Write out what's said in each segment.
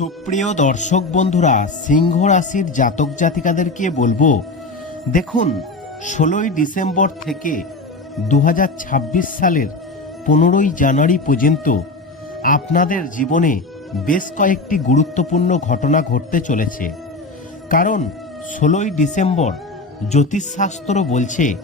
সুপ্রিয় দর্শক বন্ধুরা, সিংহ রাশির জাতক জাতিকাদেরকে বলব, দেখুন, ষোলোই ডিসেম্বর থেকে দু হাজার ছাব্বিশ সালের পনেরোই জানুয়ারি পর্যন্ত আপনাদের জীবনে বেশ কয়েকটি গুরুত্বপূর্ণ ঘটনা ঘটতে চলেছে। কারণ, ষোলোই ডিসেম্বর জ্যোতিষশাস্ত্র বলছে,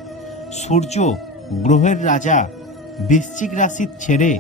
সূর্য গ্রহের রাজা বৃশ্চিক রাশি ছেড়ে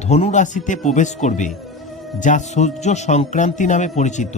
ধনু রাশিতে প্রবেশ করবে। যা সূর্য সংক্রান্তি নামে পরিচিত।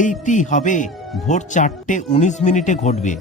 এইটি হবে ভোর চারটে উনিশ মিনিটে ঘটবে।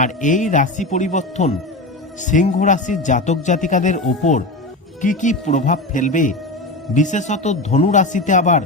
আর এই রাশি পরিবর্তন সিংহ রাশির জাতক জাতিকাদের ওপর কি কি প্রভাব ফেলবে? বিশেষত ধনু রাশিতে আবার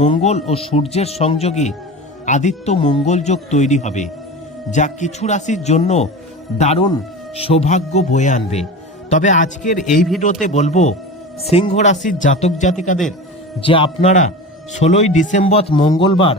মঙ্গল ও সূর্যের সংযোগে আদিত্য মঙ্গল যোগ তৈরি হবে, যা কিছু রাশির জন্য দারুণ সৌভাগ্য বয়ে আনবে। তবে আজকের এই ভিডিওতে বলব, সিংহ রাশির জাতক জাতিকাদের যে আপনারা ষোলোই ডিসেম্বর মঙ্গলবার,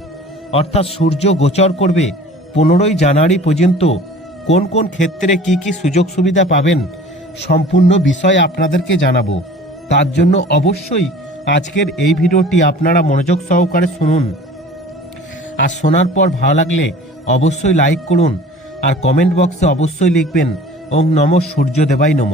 অর্থাৎ সূর্য গোচর করবে, পনেরোই জানুয়ারি পর্যন্ত কোন কোন ক্ষেত্রে কি কি সুযোগ সুবিধা পাবেন সম্পূর্ণ বিষয় আপনাদেরকে জানাব। তার জন্য অবশ্যই আজকের এই ভিডিওটি আপনারা মনোযোগ সহকারে শুনুন। আর শোনার পর ভালো লাগলে অবশ্যই লাইক করুন আর কমেন্ট বক্সে অবশ্যই লিখবেন, ওং নম সূর্য দেবাই নম।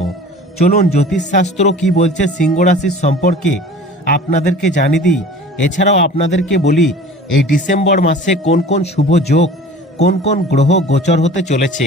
চলুন জ্যোতিষশাস্ত্র কি বলছে সিংহ রাশির সম্পর্কে আপনাদেরকে জানিয়ে দিই, এছাড়াও আপনাদেরকে বলি, এই ডিসেম্বর মাসে কোন কোন শুভ যোগ, কোন কোন গ্রহ গোচর হতে চলেছে,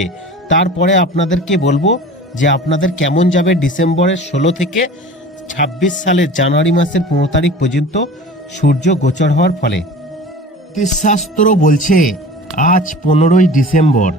তারপরে আপনাদেরকে বলব যে আপনাদের কেমন যাবে ডিসেম্বরের ষোলো থেকে ছাব্বিশ সালের জানুয়ারি মাসের পনেরো তারিখ পর্যন্ত সূর্য গোচর হওয়ার ফলে। জ্যোতিষশাস্ত্র বলছে, আজ পনেরোই ডিসেম্বর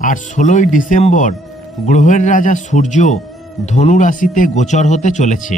আর ষোলোই ডিসেম্বর গ্রহের রাজা সূর্য ধনু রাশিতে গোচর হতে চলেছে।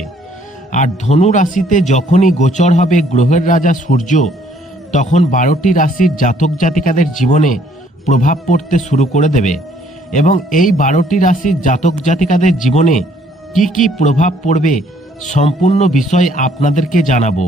আর ধনু রাশিতে যখনই গোচর হবে গ্রহের রাজা সূর্য, তখন বারোটি রাশির জাতক জাতিকাদের জীবনে প্রভাব পড়তে শুরু করে দেবে। এবং এই বারোটি রাশির জাতক জাতিকাদের জীবনে কি কি প্রভাব পড়বে সম্পূর্ণ বিষয় আপনাদেরকে জানাব।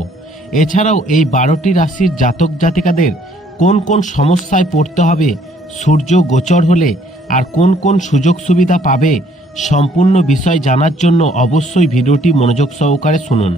এছাড়াও এই বারোটি রাশির জাতক জাতিকাদের কোন কোন সমস্যায় পড়তে হবে, সূর্য গোচর হলে আর কোন কোন সুযোগ সুবিধা পাবে সম্পূর্ণ বিষয় জানার জন্য অবশ্যই ভিডিওটি মনোযোগ সহকারে শুনুন।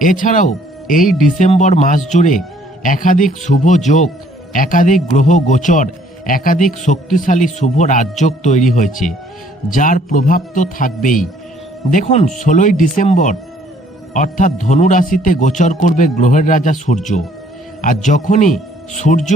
এছাড়াও, এই ডিসেম্বর মাস জুড়ে একাধিক শুভ যোগ, একাধিক গ্রহ গোচর, একাধিক শক্তিশালী শুভ রাজযোগ তৈরি হয়েছে, যার প্রভাব তো থাকবেই। দেখুন, ষোলোই ডিসেম্বর, অর্থাৎ ধনু রাশিতে গোচর করবে গ্রহের রাজা সূর্য। আর যখনই সূর্য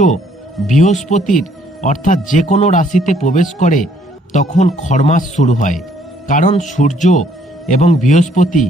বৃহস্পতির, অর্থাৎ যে কোনো রাশিতে প্রবেশ করে তখন খরমাস শুরু হয়, কারণ সূর্য এবং বৃহস্পতি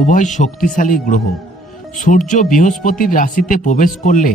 উভয় শক্তিশালী গ্রহ। সূর্য বৃহস্পতির রাশিতে প্রবেশ করলে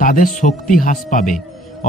তাদের শক্তি হ্রাস পাবে।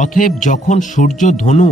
অতএব যখন সূর্য ধনু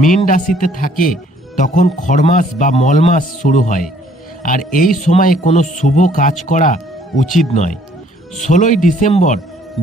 মীন রাশিতে থাকে, তখন খরমাস বা মলমাস শুরু হয়। আর এই সময়ে কোনো শুভ কাজ করা উচিত নয়। ষোলোই ডিসেম্বর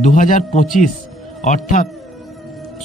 দু হাজার পঁচিশ, অর্থাৎ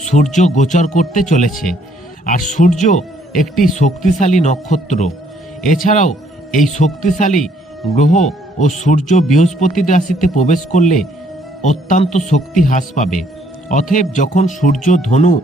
সূর্য গোচর করতে চলেছে। আর সূর্য একটি শক্তিশালী নক্ষত্র। এছাড়াও এই শক্তিশালী গ্রহ ও সূর্য বৃহস্পতির রাশিতে প্রবেশ করলে অত্যন্ত শক্তি হ্রাস পাবে। অতএব যখন সূর্য ধনু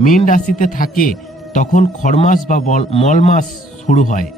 মীন রাশিতে থাকে, তখন খরমাস বা মলমাস শুরু হয়।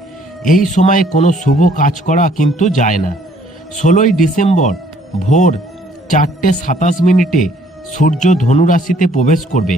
এই সময়ে কোনো শুভ কাজ করা কিন্তু যায় না। ষোলোই ডিসেম্বর ভোর চারটে সাতাশ মিনিটে সূর্য ধনু রাশিতে প্রবেশ করবে।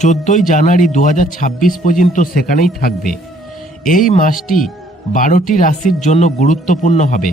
চোদ্দোই জানুয়ারি দু হাজার ছাব্বিশ পর্যন্ত সেখানেই থাকবে। এই মাসটি বারোটি রাশির জন্য গুরুত্বপূর্ণ হবে।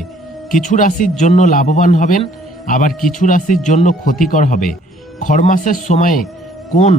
কিছু রাশির জন্য লাভবান হবেন, আবার কিছু রাশির জন্য ক্ষতিকর হবে। খরমাসের সময়ে কোন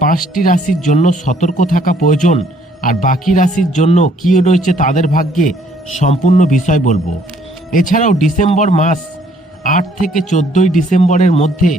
পাঁচটি রাশির জন্য সতর্ক থাকা প্রয়োজন, আর বাকি রাশির জন্য কী রয়েছে তাদের ভাগ্যে, সম্পূর্ণ বিষয় বলব। এছাড়াও ডিসেম্বর মাস আট থেকে চোদ্দোই ডিসেম্বরের মধ্যে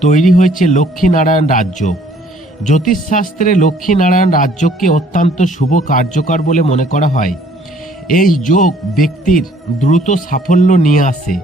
তৈরি হয়েছে লক্ষ্মীনারায়ণ রাজ্য। জ্যোতিষশাস্ত্রে লক্ষ্মীনারায়ণ রাজ্যকে অত্যন্ত শুভ কার্যকর বলে মনে করা হয়। এই যোগ ব্যক্তির দ্রুত সাফল্য নিয়ে আসে।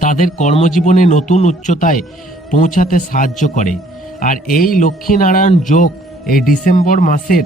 তাদের কর্মজীবনে নতুন উচ্চতায় পৌঁছাতে সাহায্য করে। আর এই লক্ষ্মীনারায়ণ যোগ এই ডিসেম্বর মাসের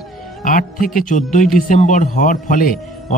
আট থেকে চোদ্দোই ডিসেম্বর হওয়ার ফলে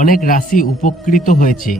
অনেক রাশি উপকৃত হয়েছে।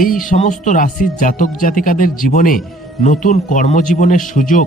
এই সমস্ত রাশির জাতক জাতিকাদের জীবনে নতুন কর্মজীবনের সুযোগ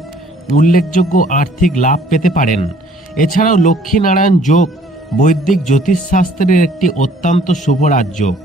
উল্লেখযোগ্য আর্থিক লাভ পেতে পারেন। এছাড়াও লক্ষ্মীনারায়ণ যোগ বৈদিক জ্যোতিষশাস্ত্রের একটি অত্যন্ত শুভ রাজ্য।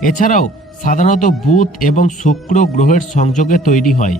এছাড়াও সাধারণত বুধ এবং শুক্র গ্রহের সংযোগে তৈরি হয়।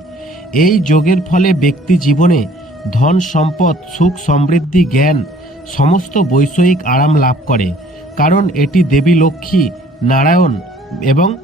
এই যোগের ফলে ব্যক্তি জীবনে ধন সম্পদ, সুখ সমৃদ্ধি, জ্ঞান সমস্ত বৈষয়িক আরাম লাভ করে। কারণ এটি দেবী লক্ষ্মী নারায়ণ এবং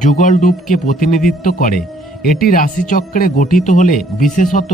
যুগলরূপকে প্রতিনিধিত্ব করে। এটি রাশিচক্রে গঠিত হলে বিশেষত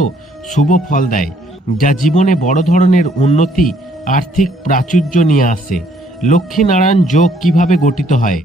শুভ ফল দেয়, যা জীবনে বড় ধরনের উন্নতি, আর্থিক প্রাচুর্য নিয়ে আসে। লক্ষ্মীনারায়ণ যোগ কীভাবে গঠিত হয়?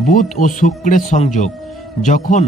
বুধ ও শুক্রের সংযোগ। যখন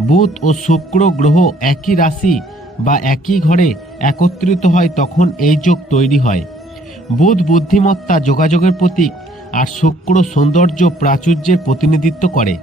বুধ ও শুক্র গ্রহ একই রাশি বা একই ঘরে একত্রিত হয়, তখন এই যোগ তৈরি হয়। বুধ বুদ্ধিমত্তা যোগাযোগের প্রতীক আর শুক্র সৌন্দর্য প্রাচুর্যের প্রতিনিধিত্ব করে।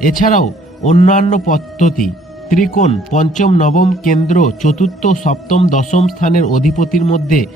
এছাড়াও অন্যান্য পদ্ধতি। ত্রিকোণ, পঞ্চম, নবম, কেন্দ্র, চতুর্থ, সপ্তম, দশম স্থানের অধিপতির মধ্যে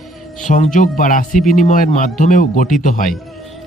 সংযোগ বা রাশি বিনিময়ের মাধ্যমেও গঠিত হয়।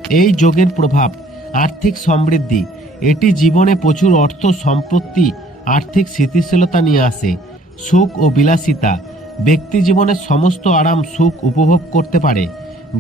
এই যোগের প্রভাব আর্থিক সমৃদ্ধি। এটি জীবনে প্রচুর অর্থ সম্পত্তি, আর্থিক স্থিতিশীলতা নিয়ে আসে, সুখ ও বিলাসিতা। ব্যক্তি জীবনের সমস্ত আরাম, সুখ উপভোগ করতে পারে।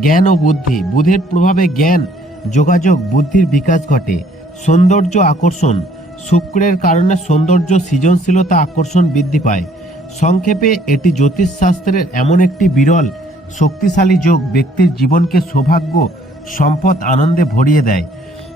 জ্ঞান ও বুদ্ধি। বুধের প্রভাবে জ্ঞান, যোগাযোগ, বুদ্ধির বিকাশ ঘটে। সৌন্দর্য আকর্ষণ। শুক্রের কারণে সৌন্দর্য সৃজনশীলতা আকর্ষণ বৃদ্ধি পায়। সংক্ষেপে, এটি জ্যোতিষশাস্ত্রের এমন একটি বিরল, শক্তিশালী যোগ ব্যক্তির জীবনকে সৌভাগ্য, সম্পদ, আনন্দে ভরিয়ে দেয়।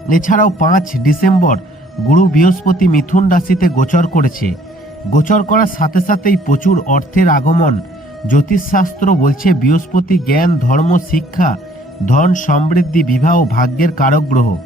এছাড়াও পাঁচ ডিসেম্বর গুরু বৃহস্পতি মিথুন রাশিতে গোচর করেছে। গোচর করার সাথে সাথেই প্রচুর অর্থের আগমন। জ্যোতিষশাস্ত্র বলছে, বৃহস্পতি জ্ঞান, ধর্ম, শিক্ষা, ধন, সমৃদ্ধি, বিবাহ, ভাগ্যের কারক গ্রহ।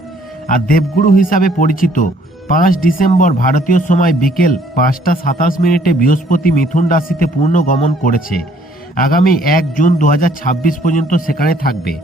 আর দেবগুরু হিসাবে পরিচিত। পাঁচ ডিসেম্বর ভারতীয় সময় বিকেল পাঁচটা সাতাশ মিনিটে বৃহস্পতি মিথুন রাশিতে পূর্ণ গমন করেছে। আগামী এক জুন দু হাজার ছাব্বিশ পর্যন্ত সেখানে থাকবে।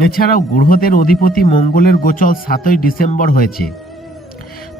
এছাড়াও গ্রহদের অধিপতি মঙ্গলের গোচল সাতই ডিসেম্বর হয়েছে।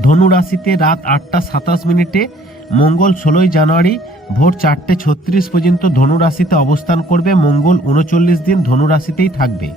ধনু রাশিতে রাত আটটা সাতাশ মিনিটে মঙ্গল ষোলোই জানুয়ারি ভোর চারটে ছত্রিশ পর্যন্ত ধনু রাশিতে অবস্থান করবে। মঙ্গল উনচল্লিশ দিন ধনু রাশিতেই থাকবে।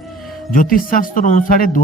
জ্যোতিষশাস্ত্র অনুসারে দু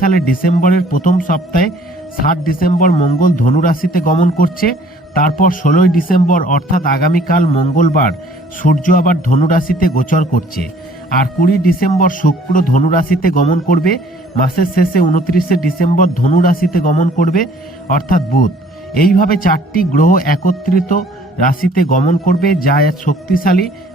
সালের ডিসেম্বরের প্রথম সপ্তাহে সাত ডিসেম্বর মঙ্গল ধনুরাশিতে গমন করছে। তারপর ষোলোই ডিসেম্বর অর্থাৎ আগামীকাল মঙ্গলবার সূর্য আবার ধনুরাশিতে গোচর করছে। আর কুড়ি ডিসেম্বর শুক্র ধনুরাশিতে গমন করবে। মাসের শেষে উনত্রিশে ডিসেম্বর ধনুরাশিতে গমন করবে, অর্থাৎ বুধ। এইভাবে চারটি গ্রহ একত্রিত রাশিতে গমন করবে, যা শক্তিশালী,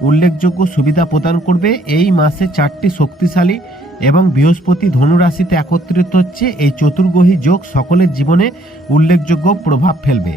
উল্লেখযোগ্য সুবিধা প্রদান করবে। এই মাসে চারটি শক্তিশালী এবং বৃহস্পতি ধনু রাশিতে একত্রিত হচ্ছে এই চতুর্গ্রহী যোগ সকলের জীবনে উল্লেখযোগ্য প্রভাব ফেলবে।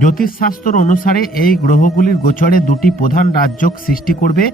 জ্যোতিষশাস্ত্র অনুসারে এই গ্রহগুলির গোচরে দুটি প্রধান রাজযোগ সৃষ্টি করবে।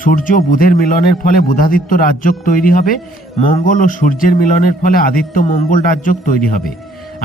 সূর্য বুধের মিলনের ফলে বুধাদিত্য রাজযোগ তৈরি হবে। মঙ্গল ও সূর্যের মিলনের ফলে আদিত্য মঙ্গল রাজযোগ তৈরি হবে।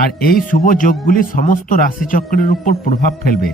আর এই শুভ যোগগুলি সমস্ত রাশিচক্রের উপর প্রভাব ফেলবে।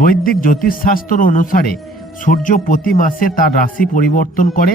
বৈদিক জ্যোতিষশাস্ত্র অনুসারে সূর্য প্রতি মাসে তার রাশি পরিবর্তন করে।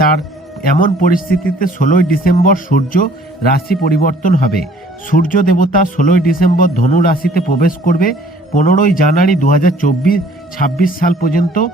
তার এমন পরিস্থিতিতে ষোলোই ডিসেম্বর সূর্য রাশি পরিবর্তন হবে। সূর্য দেবতা ষোলোই ডিসেম্বর ধনু রাশিতে প্রবেশ করবে। পনেরোই জানুয়ারি দু হাজার সাল পর্যন্ত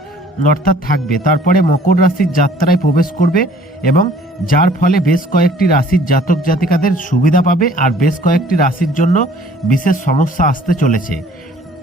অর্থাৎ থাকবে। তারপরে মকর রাশির যাত্রায় প্রবেশ করবে এবং যার ফলে বেশ কয়েকটি রাশির জাতক জাতিকাদের সুবিধা পাবে আর বেশ কয়েকটি রাশির জন্য বিশেষ সমস্যা আসতে চলেছে।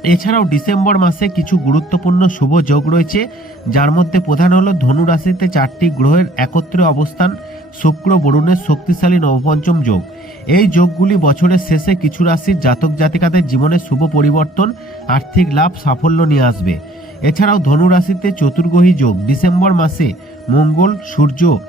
এছাড়াও ডিসেম্বর মাসে কিছু গুরুত্বপূর্ণ শুভ যোগ রয়েছে, যার মধ্যে প্রধান হলো ধনু রাশিতে চারটি গ্রহের একত্রে অবস্থান, শুক্র বরুণের শক্তিশালী নবপঞ্চম যোগ। এই যোগগুলি বছরের শেষে কিছু রাশির জাতক জাতিকাদের জীবনে শুভ পরিবর্তন, আর্থিক লাভ, সাফল্য নিয়ে আসবে। এছাড়াও ধনু রাশিতে চতুর্গ্রহী যোগ, ডিসেম্বর মাসে মঙ্গল, সূর্য,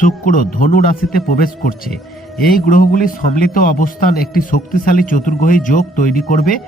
শুক্র ধনু রাশিতে প্রবেশ করছে। এই গ্রহগুলির সম্মিলিত অবস্থান একটি শক্তিশালী চতুর্গ্রহী যোগ তৈরি করবে,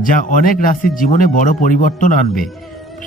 যা অনেক রাশির জীবনে বড় পরিবর্তন আনবে।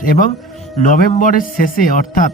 এবং নভেম্বরের শেষে অর্থাৎ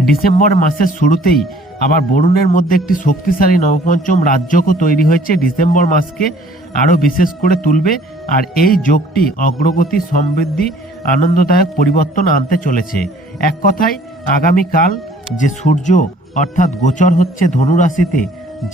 ডিসেম্বর মাসের শুরুতেই আবার বরুণের মধ্যে একটি শক্তিশালী নবপঞ্চম রাজ্যকও তৈরি হয়েছে, ডিসেম্বর মাসকে আরও বিশেষ করে তুলবে। আর এই যোগটি অগ্রগতি, সমৃদ্ধি, আনন্দদায়ক পরিবর্তন আনতে চলেছে। এক কথায়, আগামীকাল যে সূর্য অর্থাৎ গোচর হচ্ছে ধনু রাশিতে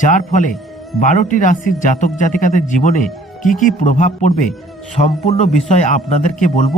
যার ফলে বারোটি রাশির জাতক জাতিকাদের জীবনে কি কি প্রভাব পড়বে সম্পূর্ণ বিষয় আপনাদেরকে বলব।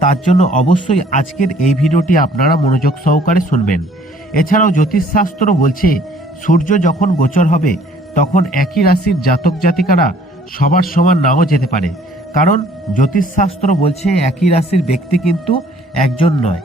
তার জন্য অবশ্যই আজকের এই ভিডিওটি আপনারা মনোযোগ সহকারে শুনবেন। এছাড়াও জ্যোতিষশাস্ত্র বলছে, সূর্য যখন গোচর হবে, তখন একই রাশির জাতক জাতিকারা সবার সমান নাও যেতে পারে। কারণ জ্যোতিষশাস্ত্র বলছে, একই রাশির ব্যক্তি কিন্তু একজন নয়।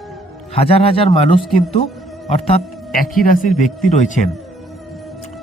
হাজার হাজার মানুষ কিন্তু অর্থাৎ একই রাশির ব্যক্তি রয়েছেন।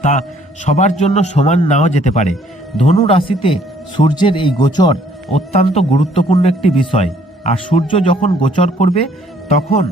তা সবার জন্য সমান নাও যেতে পারে। ধনু রাশিতে সূর্যের এই গোচর অত্যন্ত গুরুত্বপূর্ণ একটি বিষয়। আর সূর্য যখন গোচর করবে, তখন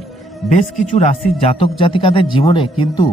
বেশ কিছু রাশির জাতক জাতিকাদের জীবনে কিন্তু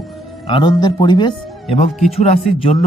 আনন্দের পরিবেশ এবং কিছু রাশির জন্য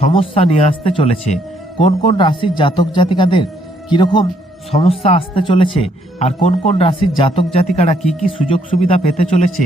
সমস্যা নিয়ে আসতে চলেছে। কোন কোন রাশির জাতক জাতিকাদের কীরকম সমস্যা আসতে চলেছে। আর কোন কোন রাশির জাতক জাতিকারা কি কি সুযোগ সুবিধা পেতে চলেছে,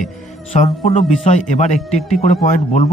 সম্পূর্ণ বিষয় এবার একটি একটি করে পয়েন্ট বলব।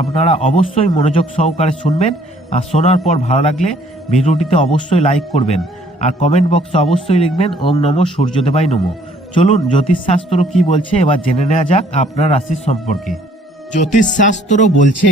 আপনারা অবশ্যই মনোযোগ সহকারে শুনবেন। আর শোনার পর ভালো লাগলে ভিডিওটিতে অবশ্যই লাইক করবেন। আর কমেন্ট বক্সে অবশ্যই লিখবেন, ওম নম সূর্যদেবাই নম। চলুন, জ্যোতিষশাস্ত্র কি বলছে এবার জেনে নেওয়া যাক আপনার রাশির সম্পর্কে। জ্যোতিষশাস্ত্র বলছে,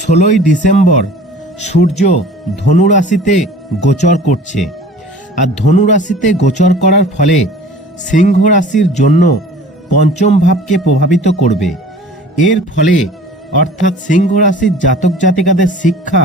ষোলোই ডিসেম্বর সূর্য ধনু রাশিতে গোচর করছে। আর ধনু রাশিতে গোচর করার ফলে সিংহ রাশির জন্য পঞ্চম ভাবকে প্রভাবিত করবে। এর ফলে অর্থাৎ সিংহ রাশির জাতক জাতিকাদের শিক্ষা,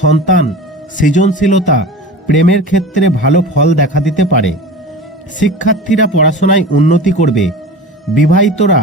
সন্তান, সৃজনশীলতা, প্রেমের ক্ষেত্রে ভালো ফল দেখা দিতে পারে। শিক্ষার্থীরা পড়াশোনায় উন্নতি করবে। বিবাহিতরা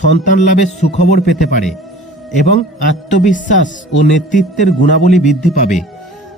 সন্তান লাভের সুখবর পেতে পারে এবং আত্মবিশ্বাস ও নেতৃত্বের গুণাবলী বৃদ্ধি পাবে,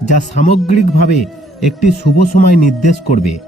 যা সামগ্রিকভাবে একটি শুভ সময় নির্দেশ করবে।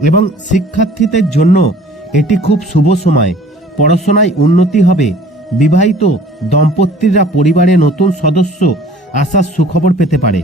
এবং শিক্ষার্থীদের জন্য এটি খুব শুভ সময়। পড়াশোনায় উন্নতি হবে। বিবাহিত দম্পতিরা পরিবারে নতুন সদস্য আসার সুখবর পেতে পারে।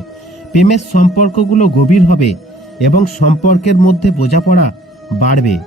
প্রেমের সম্পর্কগুলো গভীর হবে এবং সম্পর্কের মধ্যে বোঝাপড়া বাড়বে।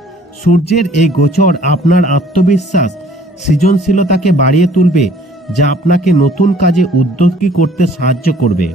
সূর্যের এই গোচর আপনার আত্মবিশ্বাস সৃজনশীলতাকে বাড়িয়ে তুলবে, যা আপনাকে নতুন কাজে উদ্যোগী করতে সাহায্য করবে।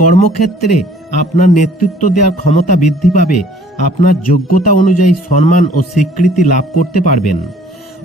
কর্মক্ষেত্রে আপনার নেতৃত্ব দেওয়ার ক্ষমতা বৃদ্ধি পাবে, আপনার যোগ্যতা অনুযায়ী সম্মান ও স্বীকৃতি লাভ করতে পারবেন।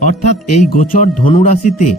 অর্থাৎ এই গোচর ধনুরাশিতে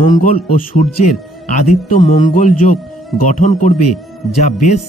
মঙ্গল ও সূর্যের আদিত্য মঙ্গল যোগ গঠন করবে, যা বেশ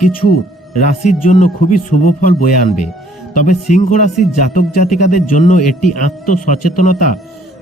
কিছু রাশির জন্য খুবই শুভফল বয়ে আনবে। তবে সিংহ রাশির জাতক জাতিকাদের জন্য এটি আত্মসচেতনতা,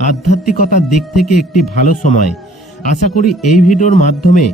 আধ্যাত্মিকতার দিক থেকে একটি ভালো সময়। আশা করি এই ভিডিওর মাধ্যমে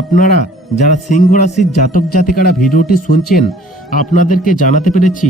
আপনারা যারা সিংহ রাশির জাতক জাতিকারা ভিডিওটি শুনছেন, আপনাদেরকে জানাতে পেরেছি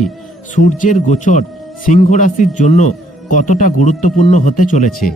সূর্যের গোচর সিংহ রাশির জন্য কতটা গুরুত্বপূর্ণ হতে চলেছে।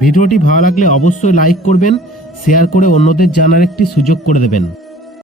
ভিডিওটি ভালো লাগলে অবশ্যই লাইক করবেন, শেয়ার করে অন্যদের জানার একটি সুযোগ করে দেবেন।